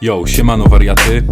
Yo, siemano wariaty.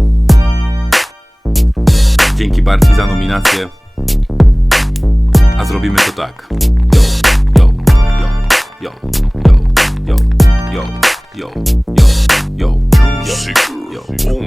Dzięki Barci za nominację. A zrobimy to tak. Yo, yo, yo, yo, yo, yo, yo, yo, yo, yo, yo, yo. Nie było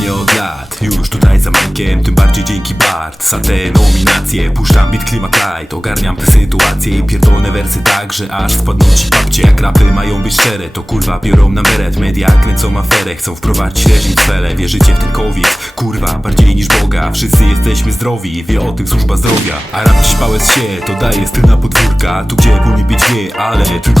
od lat, już tutaj za Majkiem Tym bardziej dzięki Bart. Za te nominacje Puszczam beat klimat light. Ogarniam tę sytuację i pierdolne wersy tak Że aż spadną ci babcie. Jak rapy mają być szczere To kurwa biorą na beret Media kręcą aferę Chcą wprowadzić reżim w cele Wierzycie w ten covid? Kurwa, bardziej niż Boga. Wszyscy jesteśmy zdrowi Wie o tym służba zdrowia. A rap śpałec się To daje styl na podwórka. Tu gdzie powinien być wie Ale tylko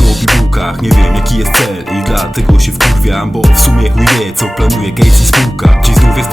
o bibułkach Nie wiem jaki jest cel I dlatego się wkurwiam Bo w sumie chuj wie Co planuje Gates i spółka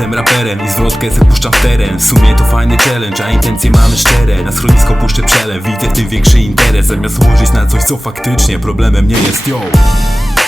jestem raperem I zwrotkę se puszczam w teren. W sumie to fajny challenge A intencje mamy szczere. Na schronisko puszczę przelew Widzę w tym większy interes. Zamiast ułożyć na coś co faktycznie Problemem nie jest yo.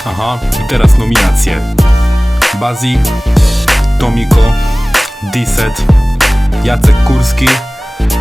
Aha I teraz nominacje. Bazi Tomiko Diset Jacek Kurski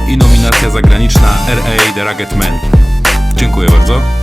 i nominacja zagraniczna RA The Rugged Man. Dziękuję bardzo.